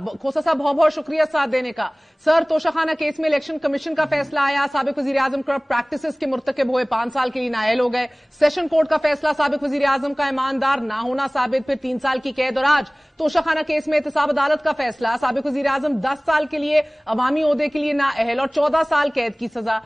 खोसा साहब बहुत बहुत शुक्रिया साथ देने का। सर, तोशाखाना केस में इलेक्शन कमीशन का फैसला आया। सबक वजी आज़म करप्ट प्रैक्टिस के मुर्तकब हुए पाँच साल के लिए नायल हो गए। सेशन कोर्ट का फैसला सबक वजी आज़म का ईमानदार ना होना साबित, फिर तीन साल की कैद और आज तोशाखाना केस में एहतसाब अदालत का फैसला। सबक वजी आज़म दस साल के लिए अवामी अहदे के लिए ना अहल और चौदह साल कैद की सजा।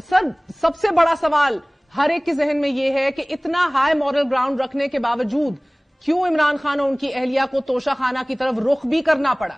सर, सबसे बड़ा सवाल हर एक के जहन में यह है कि इतना हाई मॉरल ग्राउंड रखने के बावजूद क्यों इमरान खान और उनकी अहलिया को तोशा खाना की तरफ़ रुख भी करना पड़ा?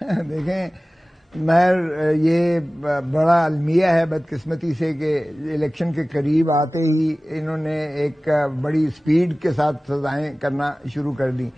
देखें मैं ये बड़ा अलमिया है बदकिस्मती से कि इलेक्शन के करीब आते ही इन्होंने एक बड़ी स्पीड के साथ सजाएँ करना शुरू कर दी।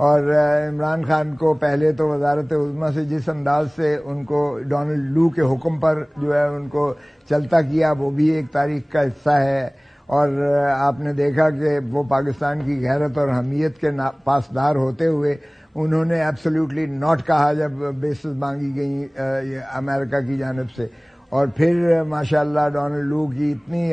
और इमरान खान को पहले तो वजारत उजमा से जिस अंदाज से उनको डोनाल्ड लू के हुक्म पर जो है उनको चलता किया, वो भी एक तारीख का हिस्सा है। और आपने देखा कि वो पाकिस्तान की गैरत और हमीयत के पासदार होते हुए उन्होंने एब्सोल्युटली नॉट कहा जब बेसिस मांगी गई अमेरिका की जानब से। और फिर, माशाल्लाह, डोनाल्ड लू की इतनी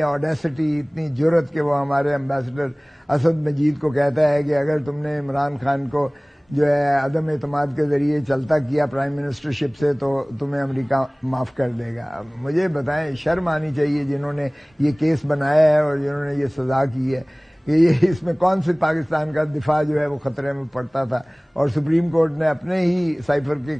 ऑडेसिटी इतनी ज़रूरत कि वो हमारे एम्बेसडर असद मजीद को कहता है कि अगर तुमने इमरान खान को जो है अदम अतमाद के ज़रिए चलता किया प्राइम मिनिस्टरशिप से तो तुम्हें अमेरिका माफ़ कर देगा। मुझे बताएँ, शर्म आनी चाहिए जिन्होंने ये केस बनाया है और जिन्होंने ये सजा की है। कि ये इसमें कौन से पाकिस्तान का दिफा जो है वो खतरे में पड़ता था? और सुप्रीम कोर्ट ने अपने ही साइफर के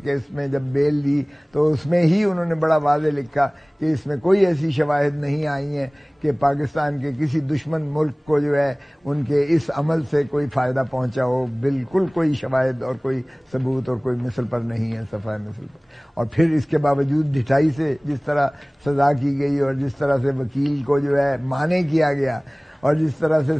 केस में जब बेल दी तो उसमें ही उन्होंने बड़ा वादे लिखा कि इसमें कोई ऐसी शवाहद नहीं आई हैं कि पाकिस्तान के किसी दुश्मन मुल्क को जो है उनके इस अमल से कोई फ़ायदा पहुँचा हो। बिल्कुल कोई शवाहद और कोई सबूत और कोई मिसल पर नहीं है, सफ़ाई मिसल पर। और फिर इसके बावजूद ढिठाई से जिस तरह सजा की गई और जिस तरह से वकील को जो है माने किया गया और जिस तरह से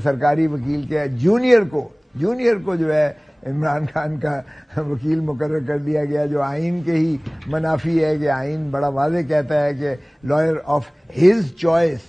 सरकारी वकील के जूनियर को जूनियर को जो है इमरान खान का वकील मुकर कर दिया गया, जो आइन के ही मुनाफी है कि आइन बड़ा वाजे कहता है कि लॉयर ऑफ़ हिज चॉइस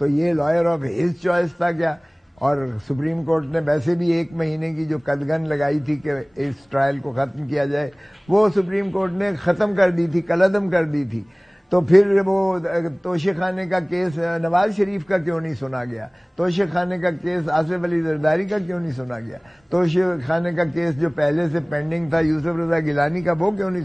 तो ये लॉयर ऑफ़ हिज चॉइस था क्या? और सुप्रीम कोर्ट ने वैसे भी एक महीने की जो कदगन लगाई थी कि इस ट्रायल को खत्म किया जाए, वो सुप्रीम कोर्ट ने खत्म कर दी थी, कलदम कर दी थी। तो फिर वो तोशे खाने का केस नवाज़ शरीफ का क्यों नहीं सुना गया? तोशे खाने का केस आसिफ अली जरदारी का क्यों नहीं सुना गया? तोशे खाने का केस जो पहले से पेंडिंग था, यूसुफ रजा गिलानी का, वो क्यों नहीं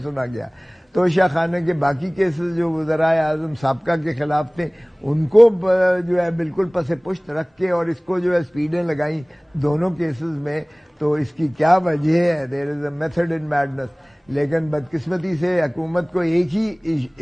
सुना गया? तोशा खाना के बाकी केसेस जो वजराए आज़म सबका के खिलाफ थे उनको जो है बिल्कुल पसे पुष्ट रख के और इसको जो है स्पीडें लगाई दोनों केसेस में तो इसकी क्या वजह है? There is a method in madness लेकिन बदकिस्मती से हकूमत को एक ही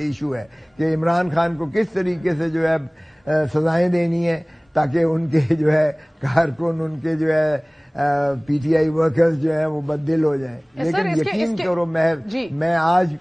इशू है कि इमरान खान को किस तरीके से जो है सजाएँ देनी है ताकि उनके जो है कारकुन उनके जो है पीटीआई वर्कर्स जो है वो बददिल हो जाए। लेकिन यकीन करो मैं मैं आज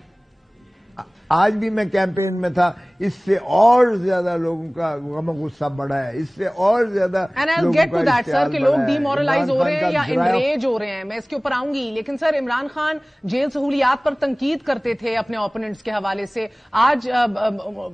आज भी मैं कैंपेन में था इससे और ज़्यादा लोगों का गम गुस्सा बढ़ा है इससे और ज़्यादा गेट टू दैट सर कि लोग डीमोरलाइज हो। रहे हैं या इनरेज हो रहे हैं मैं इसके ऊपर आऊँगी। लेकिन सर इमरान खान जेल सहूलियात पर तंकीद करते थे अपने ओपोनेंट्स के हवाले से। आज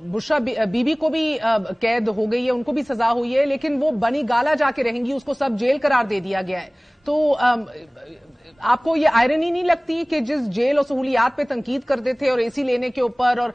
बुशा बीबी को भी कैद हो गई है उनको भी सजा हुई है लेकिन वो बनी गाला जाके रहेंगी उसको सब जेल करार दे दिया गया है। तो आपको ये आयरनी नहीं लगती कि जिस जेल और सहूलियात पे तंकीद करते थे और एसी लेने के ऊपर और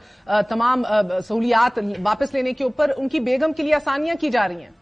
तमाम सहूलियात वापस लेने के ऊपर उनकी बेगम के लिए आसानियाँ की जा रही हैं?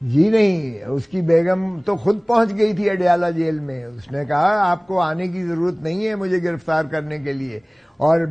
जी नहीं, उसकी बेगम तो खुद पहुँच गई थी अडयाला जेल में। उसने कहा, आपको आने की ज़रूरत नहीं है मुझे गिरफ़्तार करने के लिए। और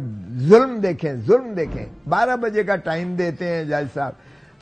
जुल्म देखें जुल्म देखें। 12 बजे का टाइम देते हैं जज साहब।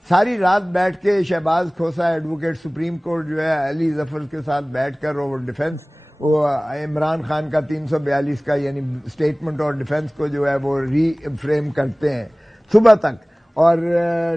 सारी रात बैठ के Shahbaz Khosa, advocate, supreme court जो है, अली ज़फ़र के साथ बैठकर वो डिफेंस वो इमरान खान का 342 का, यानी स्टेटमेंट और डिफेंस को जो है, वो रीफ्रेम करते हैं सुबह तक। और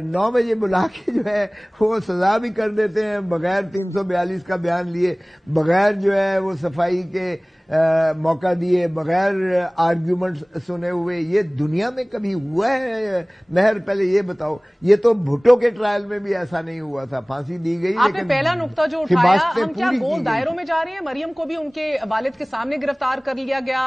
नौ बजे बुला के जो है, वो सजा भी कर देते हैं, बगैर 342 का बयान लिए, बगैर जो है, वो सफ़ाई के मौका दिए बगैर आर्ग्यूमेंट सुने हुए ये दुनिया में कभी हुआ है? मेहर पहले ये बताओ ये तो भुट्टो के ट्रायल में भी ऐसा नहीं हुआ था। फांसी दी गई आपने पहला नुकता जो उठाया हम क्या गोल दायरों में जा रहे हैं? मरियम को भी उनके वालिद के सामने गिरफ़्तार कर लिया गया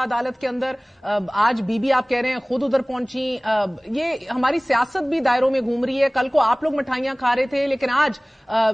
अदालत के अंदर। आज बीबी आप कह रहे हैं खुद उधर पहुँची। ये हमारी सियासत भी भी दायरों में घूम रही है। कल को आप लोग मिठाइयाँ खा रहे थे लेकिन आज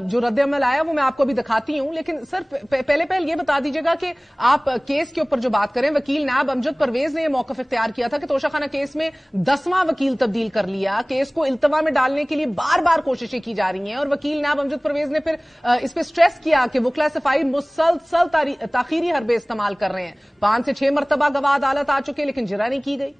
जो रद्दमल आया वो मैं आपको अभी दिखाती हूँ। लेकिन सर पहले पहले ये बता दीजिएगा कि आप केस के ऊपर जो बात करें, वकील नाब अमजद परवेज ने यह मौकफ इख्तियार किया था कि तोशाखाना केस में दसवां वकील तब्दील कर लिया। केस को इल्तवा में डालने के लिए बार बार कोशिशें की जा रही हैं और वकील नाब अमजद परवेज ने फिर इस पर स्ट्रेस किया कि वकला सफ़ाई मुसलसल ताखीरी हरबे इस्तेमाल कर रहे हैं। पाँच से छह मरतबा गवाह अदालत आ चुके, लेकिन जरा नहीं की गई।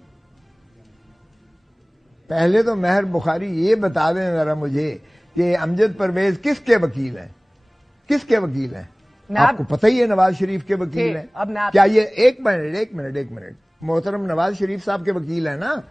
पहले तो मेहर बुखारी ये बता दें जरा मुझे कि अमजद परवेज किसके वकील हैं? किसके वकील हैं? आपको पता ही है नवाज़ शरीफ के वकील हैं। अब क्या ये एक मिनट एक मिनट एक मिनट। मोहतरम नवाज़ शरीफ साहब के वकील हैं ना?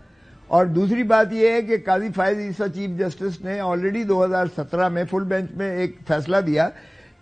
और दूसरी बात यह है कि काजी फायज ईसा चीफ जस्टिस ने ऑलरेडी 2017 में फुल बेंच में एक फैसला दिया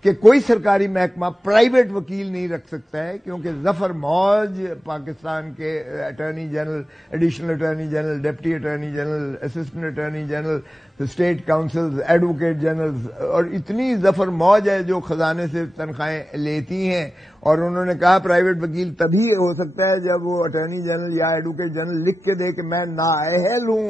कि कोई सरकारी महकमा प्राइवेट वकील नहीं रख सकता है क्योंकि ज़फ़र मौज पाकिस्तान के attorney general additional attorney general deputy attorney general assistant attorney general state council advocate general और इतनी ज़फ़र मौज है जो खजाने से तनख्वाहें लेती हैं। और उन्होंने कहा प्राइवेट वकील, तभी हो सकता है जब वो अटॉर्नी जनरल या एडवोकेट जनरल लिख के दे कि मैं नाअहल हूँ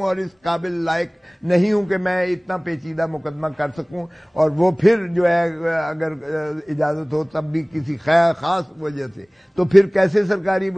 और इस काबिल लायक नहीं हूँ कि मैं इतना पेचीदा मुकदमा कर सकूँ। और वो फिर जो है, अगर इजाज़त हो, तब भी किसी खास वजह से। तो फिर कैसे सरकारी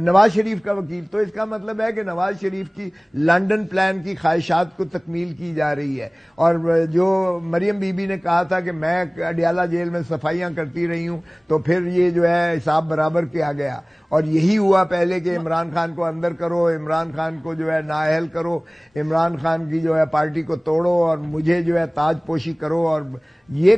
नवाज़ शरीफ का वकील? तो इसका मतलब है कि नवाज़ शरीफ की लंडन प्लान की ख्वाहिशात को तकमील की जा रही है। और जो मरियम बीबी ने कहा था कि मैं अडियाला जेल में सफाइयाँ करती रही हूँ तो फिर ये जो है हिसाब बराबर किया गया। और यही हुआ पहले कि इमरान खान को अंदर करो इमरान खान को जो है नाअहल करो इमरान खान की जो है पार्टी को तोड़ो और मुझे जो है ताजपोशी करो। और ये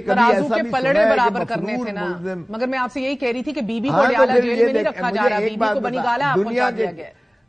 कभी ऐसा भी पलड़े बराबर करने थे ना। मगर मैं आपसे यही कह रही थी कि बीबी को हाँ, तो जेल में नहीं रखा जा रहा बीबी को बनी गाला दुनिया के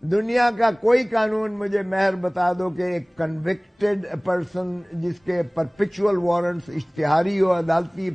दुनिया का कोई कानून मुझे मेहर बता दो कि एक कन्विक्टेड पर्सन जिसके परपिचुअल वारंट्स इश्तिहारी हो, अदालती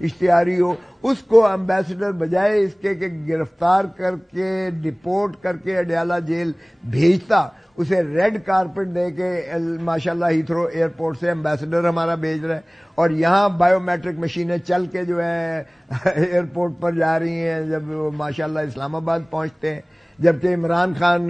इश्तिहारी हो, उसको एम्बेसडर बजाय इसके कि गिरफ़्तार करके डिपोर्ट करके अडयाला जेल भेजता, उसे रेड कारपेट दे के माशाल्लाह हीथ्रो एयरपोर्ट से एम्बेसडर हमारा भेज रहे हैं। और यहाँ बायोमेट्रिक मशीनें चल के जो है एयरपोर्ट पर जा रही हैं जब माशाल्लाह इस्लामाबाद पहुँचते हैं। जबकि इमरान खान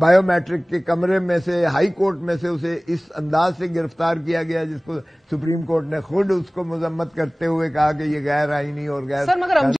बायोमेट्रिक के कमरे में से हाई कोर्ट में से उसे इस अंदाज से गिरफ़्तार किया गया जिसको सुप्रीम कोर्ट ने खुद उसको मजम्मत करते हुए कहा कि ये गैर आईनी और गैर